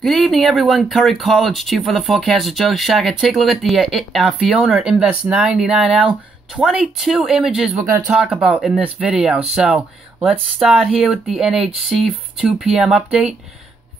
Good evening, everyone. Curry College Chief for the forecaster Joe Sciacca. Take a look at the uh, uh, Fiona Invest 99L. 22 images we're going to talk about in this video. So let's start here with the NHC 2 p.m. update.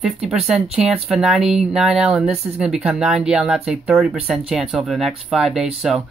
50% chance for 99L, and this is going to become 90L, and that's a 30% chance over the next five days. So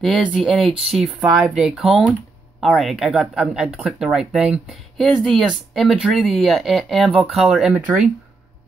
there's the NHC five-day cone. All right, I got I, I clicked the right thing. Here's the uh, imagery, the uh, anvil color imagery.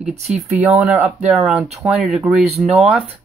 You can see Fiona up there around 20 degrees north,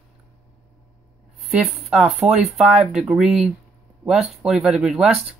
50, uh, 45 degree west, 45 degrees west.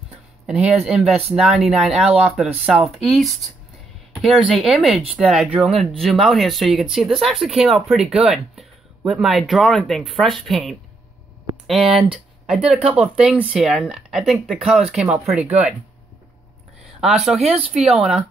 And here's Invest 99L off to the southeast. Here's a image that I drew. I'm going to zoom out here so you can see. This actually came out pretty good with my drawing thing, fresh paint. And I did a couple of things here, and I think the colors came out pretty good. Uh, so here's Fiona.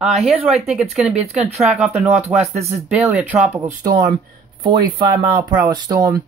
Uh, here's where I think it's going to be. It's going to track off the northwest. This is barely a tropical storm. 45 mile per hour storm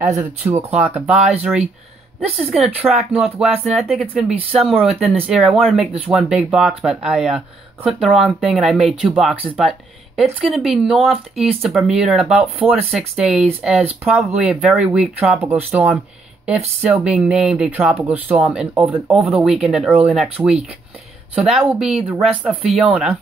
as of the 2 o'clock advisory. This is going to track northwest, and I think it's going to be somewhere within this area. I wanted to make this one big box, but I uh, clicked the wrong thing, and I made two boxes. But it's going to be northeast of Bermuda in about four to six days as probably a very weak tropical storm, if still being named a tropical storm in, over, the, over the weekend and early next week. So that will be the rest of Fiona.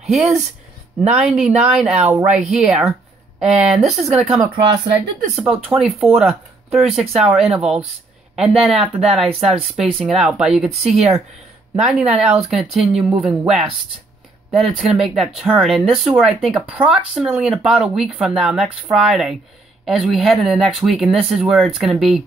His 99L right here. And this is going to come across, and I did this about 24 to 36 hour intervals. And then after that, I started spacing it out. But you can see here, 99L is going to continue moving west. Then it's going to make that turn. And this is where I think approximately in about a week from now, next Friday, as we head into next week. And this is where it's going to be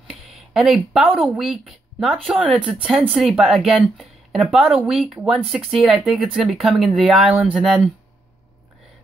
in about a week. Not showing its intensity, but again, in about a week, 168, I think it's going to be coming into the islands. And then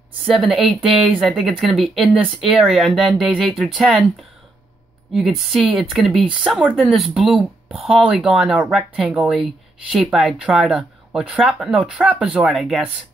seven to eight days, I think it's going to be in this area. And then days 8 through 10, you can see it's going to be somewhere within this blue polygon or rectangle shape I try to, or trap, no, trapezoid, I guess,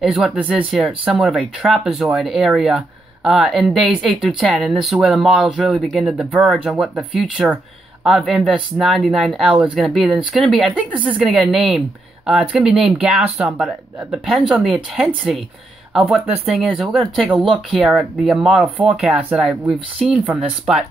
is what this is here. Somewhat of a trapezoid area uh, in days 8 through 10. And this is where the models really begin to diverge on what the future of Invest 99L is going to be, then it's going to be, I think this is going to get a name. Uh, it's going to be named Gaston, but it depends on the intensity of what this thing is. And we're going to take a look here at the model forecast that I we've seen from this. But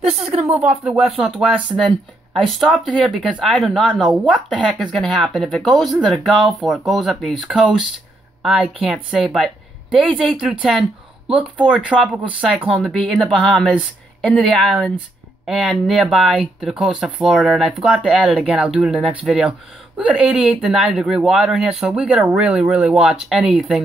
this is going to move off to the west-northwest, and then I stopped it here because I do not know what the heck is going to happen. If it goes into the Gulf or it goes up the East Coast, I can't say. But days 8 through 10, look for a tropical cyclone to be in the Bahamas, into the islands, and nearby to the coast of Florida. And I forgot to add it again. I'll do it in the next video. We got 88 to 90 degree water in here, so we gotta really, really watch anything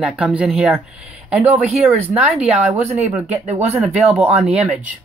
that comes in here. And over here is 90 I wasn't able to get, it wasn't available on the image,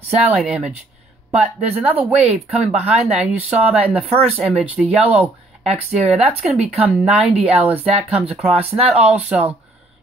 satellite image. But there's another wave coming behind that, and you saw that in the first image, the yellow exterior. That's going to become 90L as that comes across, and that also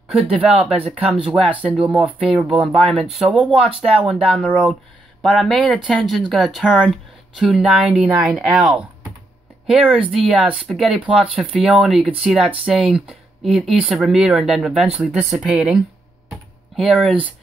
could develop as it comes west into a more favorable environment. So we'll watch that one down the road. But our main attention is going to turn to 99L. Here is the uh, spaghetti plots for Fiona. You can see that staying east of Bermuda and then eventually dissipating. Here is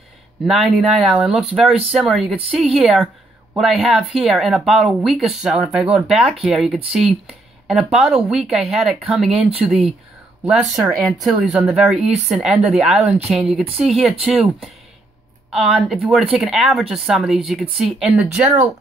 99L and looks very similar. You can see here what I have here in about a week or so. And if I go back here, you can see in about a week I had it coming into the Lesser Antilles on the very eastern end of the island chain. You can see here too on, if you were to take an average of some of these, you could see, and the general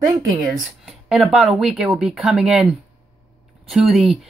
thinking is, in about a week, it will be coming in to the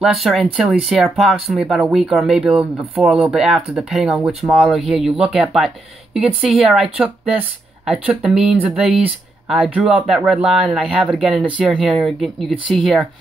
Lesser Antilles here, approximately about a week or maybe a little bit before, a little bit after, depending on which model here you look at. But you can see here, I took this, I took the means of these, I drew out that red line, and I have it again in this here and here. You can see here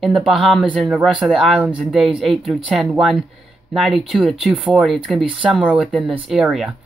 in the Bahamas and the rest of the islands in days 8 through 10, 192 to 240. It's going to be somewhere within this area.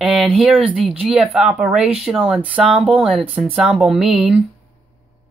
And here is the GF operational ensemble and its ensemble mean.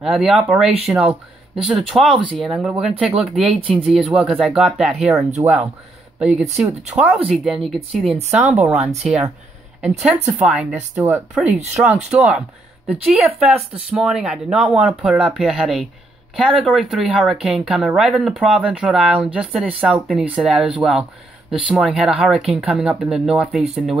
Uh, the operational, this is the 12Z, and we're going to take a look at the 18Z as well because I got that here as well. But you can see with the 12Z then, you can see the ensemble runs here, intensifying this to a pretty strong storm. The GFS this morning, I did not want to put it up here, had a Category 3 hurricane coming right into Providence, Rhode Island, just to the south and east of that as well this morning had a hurricane coming up in the northeast in New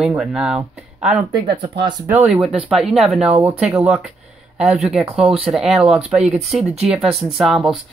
England. Now, I don't think that's a possibility with this, but you never know. We'll take a look as we get closer to analogs. But you can see the GFS ensembles.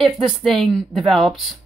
If this thing develops,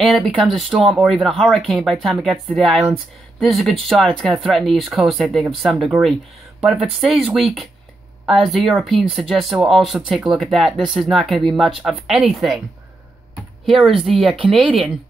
and it becomes a storm or even a hurricane by the time it gets to the islands, there's a good shot it's going to threaten the East Coast, I think, of some degree. But if it stays weak, as the Europeans suggested, we'll also take a look at that. This is not going to be much of anything. Here is the uh, Canadian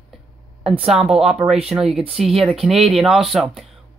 ensemble operational. You can see here the Canadian also.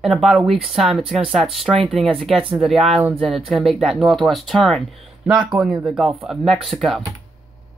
In about a week's time, it's going to start strengthening as it gets into the islands, and it's going to make that northwest turn, not going into the Gulf of Mexico.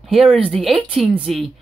Here is the 18Z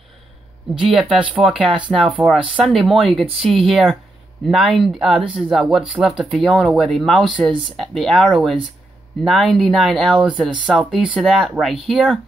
GFS forecast now for a Sunday morning. You can see here nine. Uh, this is uh, what's left of Fiona, where the mouse is, the arrow is. 99L is to the southeast of that, right here.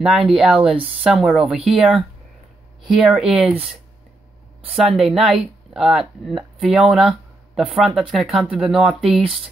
90L is somewhere over here. Here is Sunday night, uh, Fiona, the front that's going to come through the northeast.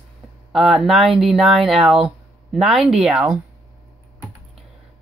Uh, 99L, 90L.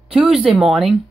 Tuesday morning,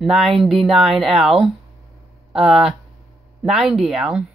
99L, uh, 90L.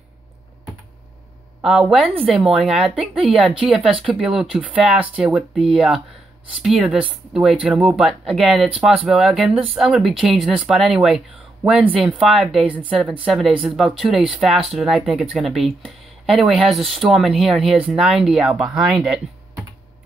Uh, Wednesday morning, I think the uh, GFS could be a little too fast here with the uh, speed of this, the way it's going to move. But again, it's possible. Again, this I'm going to be changing this. But anyway, Wednesday in five days instead of in seven days. It's about two days faster than I think it's going to be. Anyway, has a storm in here, and here's 90 out behind it.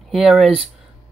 Here is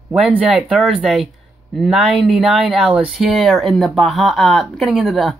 Wednesday night, Thursday. 99L is here in the Baha, uh, getting into the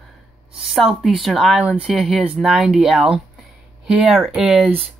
southeastern islands here. Here's 90L. Here is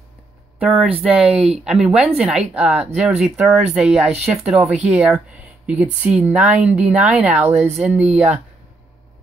Thursday, I mean Wednesday night, uh, 0 Z Thursday, I shifted over here. You can see 99L is in the uh,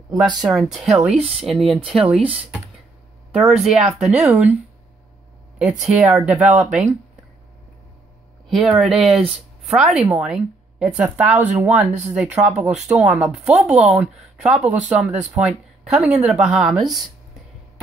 Lesser Antilles, in the Antilles. Thursday afternoon, it's here developing. Here it is Friday morning. It's a 1001. This is a tropical storm, a full blown tropical storm at this point, coming into the Bahamas.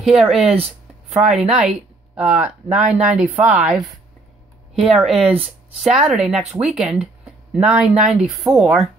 Here is Friday night, uh, 995. Here is Saturday next weekend, 994.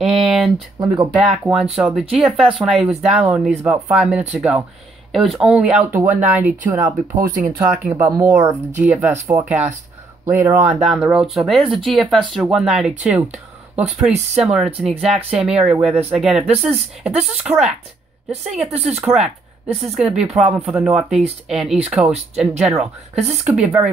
And let me go back one. So the GFS, when I was downloading these about five minutes ago, it was only out to 192, and I'll be posting and talking about more of the GFS forecast later on down the road. So there's the GFS to 192. Looks pretty similar, and it's in the exact same area where this, again, if this is, if this is correct, just saying if this is correct, this is going to be a problem for the Northeast and East Coast in general, because this could be a very,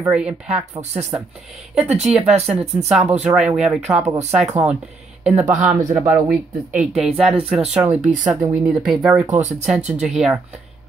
very impactful system. If the GFS and its ensembles are right and we have a tropical cyclone in the Bahamas in about a week to eight days, that is going to certainly be something we need to pay very close attention to here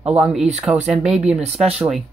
along the East Coast, and maybe even especially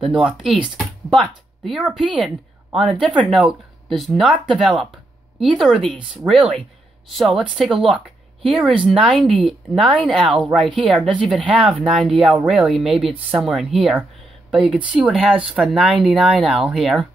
the Northeast. But the European, on a different note, does not develop either of these, really. So let's take a look. Here is 99L right here. It doesn't even have 90L really. Maybe it's somewhere in here. But you can see what it has for 99L here.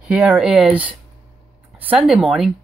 Here is Sunday morning.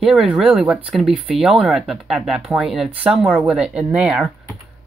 Here is really what's going to be Fiona at, the, at that point, and it's somewhere with it in there.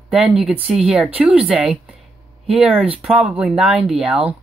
Then you can see here Tuesday. Here is probably 90L.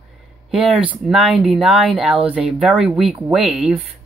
Here's 99L is a very weak wave.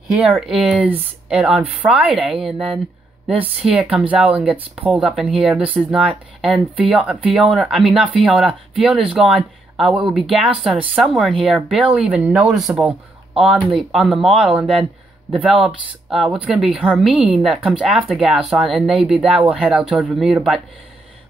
Here is it on Friday, and then this here comes out and gets pulled up in here. This is not, and Fiona, I mean not Fiona, Fiona's gone. Uh, what would be Gaston is somewhere in here, barely even noticeable on the on the model, and then develops uh, what's going to be Hermine that comes after Gaston, and maybe that will head out towards Bermuda. But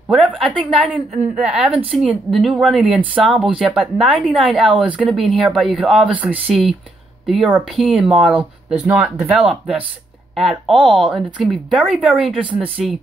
whatever, I think 90, I haven't seen the new running the ensembles yet, but 99L is going to be in here. But you can obviously see the European model does not develop this at all, and it's going to be very, very interesting to see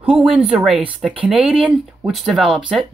who wins the race. The Canadian, which develops it,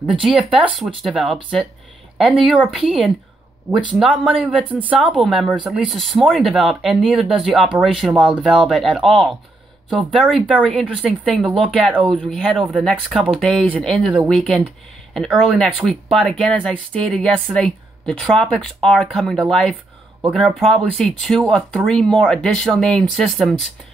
the GFS, which develops it, and the European, which not many of its ensemble members, at least this morning, developed, and neither does the operational model develop it at all. So very, very interesting thing to look at as we head over the next couple days and into the weekend and early next week. But again, as I stated yesterday, the tropics are coming to life. We're going to probably see two or three more additional named systems,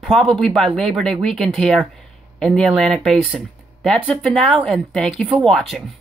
probably by Labor Day weekend here in the Atlantic Basin. That's it for now, and thank you for watching.